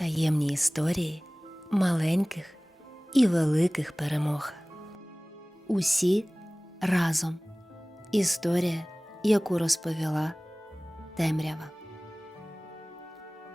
Таємні історії маленьких і великих перемог. Усі разом. Історія, яку розповіла темрява.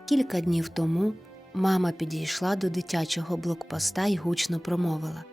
Кілька днів тому мама підійшла до дитячого блокпоста і гучно промовила: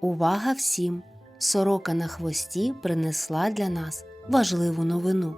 Увага всім! Сорока на хвості принесла для нас важливу новину.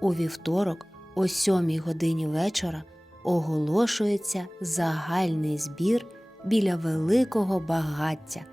У вівторок, о сьомій годині вечора, оголошується загальний збір біля великого багаття.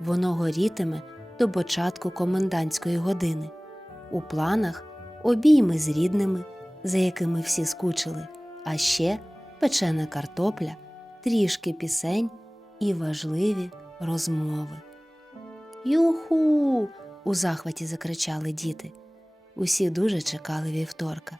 Воно горітиме до початку комендантської години. У планах обійми з рідними, за якими всі скучили, а ще печена картопля, трішки пісень і важливі розмови. Юху. у захваті закричали діти. Усі дуже чекали вівторка.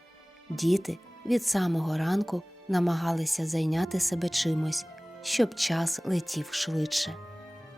Діти від самого ранку намагалися зайняти себе чимось, щоб час летів швидше.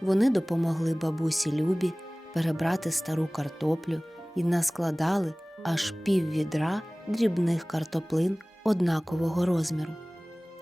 Вони допомогли бабусі Любі перебрати стару картоплю і наскладали аж пів відра дрібних картоплин однакового розміру.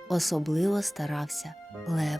Особливо старався Лев.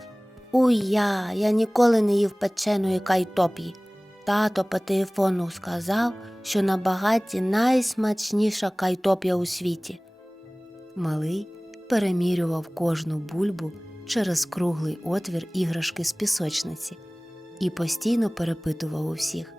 Уй я, я ніколи не їв печеної кайтоп'ї. Тато по телефону сказав, що на багаті найсмачніша кайтоп'я у світі. Малий перемірював кожну бульбу через круглий отвір іграшки з пісочниці і постійно перепитував у всіх.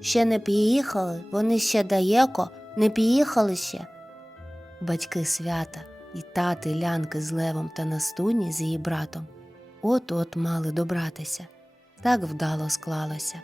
Ще не приїхали, вони ще даєко, не приїхали ще. Батьки свята і тати лянки з левом та настуні з її братом от-от мали добратися. Так вдало склалося.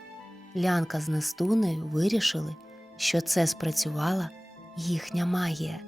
Лянка з настунею вирішили, що це спрацювала їхня магія.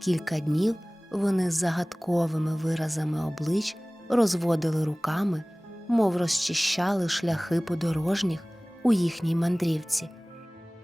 Кілька днів вони з загадковими виразами облич розводили руками, мов розчищали шляхи подорожніх у їхній мандрівці.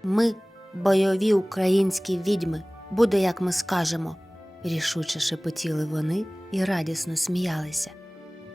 Ми, бойові українські відьми, буде, як ми скажемо. Рішуче шепотіли вони і радісно сміялися.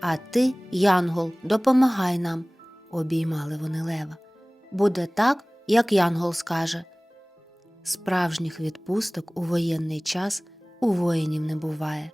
А ти, Янгол, допомагай нам, Обіймали вони лева. буде так, як Янгол скаже. Справжніх відпусток у воєнний час у воїнів не буває,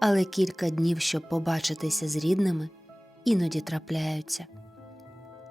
але кілька днів, щоб побачитися з рідними, іноді трапляються,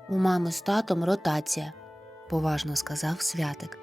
У мами з татом ротація, поважно сказав святик.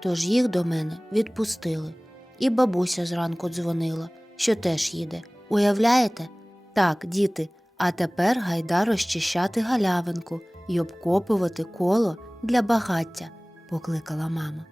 тож їх до мене відпустили. І бабуся зранку дзвонила, що теж їде. Уявляєте? Так, діти, а тепер гайда розчищати галявинку і обкопувати коло для багаття, покликала мама.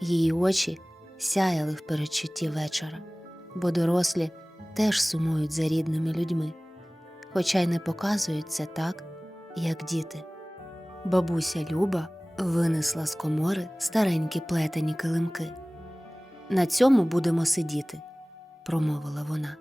Її очі сяяли в передчутті вечора, бо дорослі теж сумують за рідними людьми, хоча й не показують це так, як діти. Бабуся Люба винесла з комори старенькі плетені килимки. На цьому будемо сидіти, промовила вона.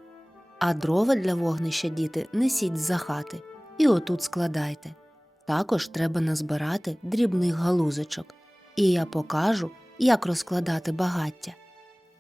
А дрова для вогнища діти несіть за хати і отут складайте. Також треба назбирати дрібних галузочок, і я покажу, як розкладати багаття.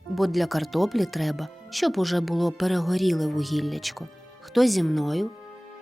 Бо для картоплі треба, щоб уже було перегоріле вугіллячко, хто зі мною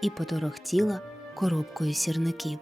і поторохтіла коробкою сірників.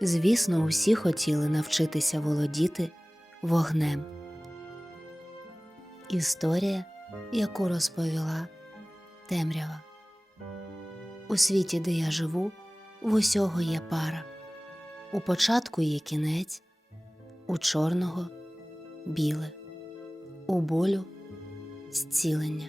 Звісно, усі хотіли навчитися володіти вогнем. Історія, яку розповіла темрява. У світі, де я живу, в усього є пара. У початку є кінець, у чорного біле, у болю зцілення.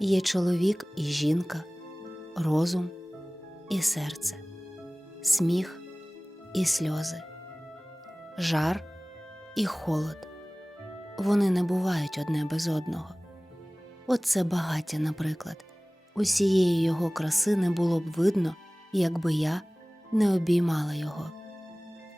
Є чоловік і жінка, розум і серце, сміх і сльози, жар і холод. Вони не бувають одне без одного. Оце багаття, наприклад. Усієї його краси не було б видно, якби я не обіймала його.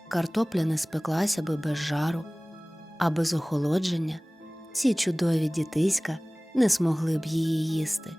Картопля не спеклася би без жару, а без охолодження ці чудові дітиська не змогли б її їсти.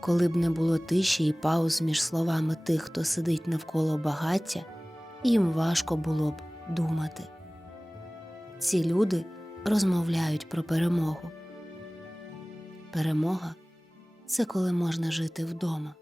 Коли б не було тиші і пауз між словами тих, хто сидить навколо багаття, їм важко було б думати. Ці люди розмовляють про перемогу. Перемога це коли можна жити вдома,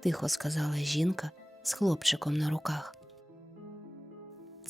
тихо сказала жінка з хлопчиком на руках.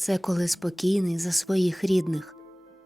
Це коли спокійний за своїх рідних,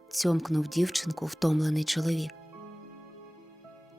цьомкнув дівчинку втомлений чоловік.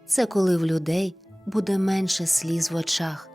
Це коли в людей буде менше сліз в очах.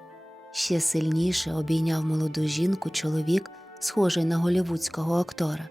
Ще сильніше обійняв молоду жінку чоловік, схожий на голівудського актора.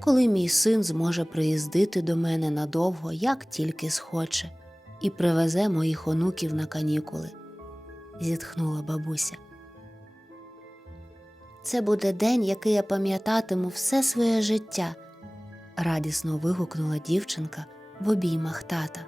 Коли мій син зможе приїздити до мене надовго, як тільки схоче, і привезе моїх онуків на канікули, зітхнула бабуся. Це буде день, який я пам'ятатиму все своє життя. радісно вигукнула дівчинка в обіймах тата.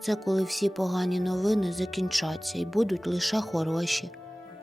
Це коли всі погані новини закінчаться і будуть лише хороші,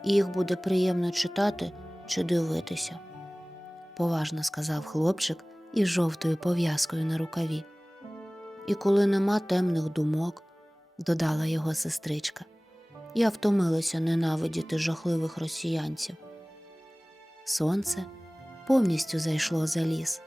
і їх буде приємно читати чи дивитися. поважно сказав хлопчик із жовтою пов'язкою на рукаві, І коли нема темних думок, додала його сестричка. я втомилася ненавидіти жахливих росіянців. Сонце повністю зайшло за ліс.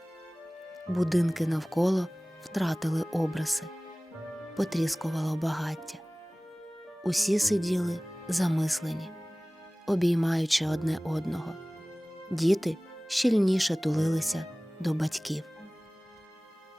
Будинки навколо втратили обриси, потріскувало багаття. Усі сиділи замислені, обіймаючи одне одного. Діти щільніше тулилися до батьків.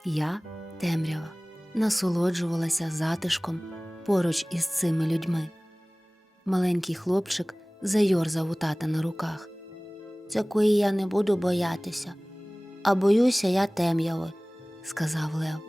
Я, темрява, насолоджувалася затишком поруч із цими людьми. Маленький хлопчик зайорзав у тата на руках. Це коли я не буду боятися, а боюся я темряви, сказав Лев.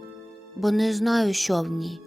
бо не знаю, що в ній.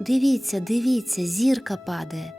Дивіться, дивіться, зірка падає.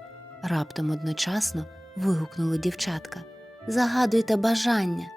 Раптом одночасно вигукнули дівчатка. Загадуйте бажання.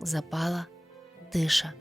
Запала тиша.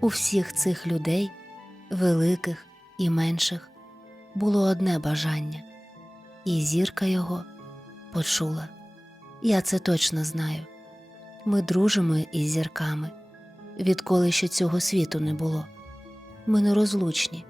У всіх цих людей, великих і менших, було одне бажання, і зірка його почула. Я це точно знаю. Ми дружимо із зірками, відколи ще цього світу не було. Ми нерозлучні,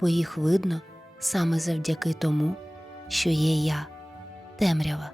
бо їх видно саме завдяки тому, що є я, темрява.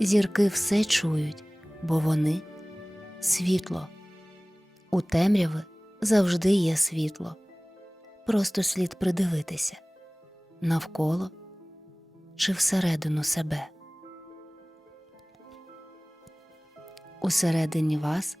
Зірки все чують, бо вони світло. У темряви завжди є світло. Просто слід придивитися навколо чи всередину себе. Усередині вас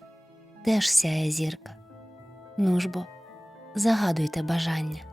теж сяє зірка. Ну ж бо, загадуйте бажання.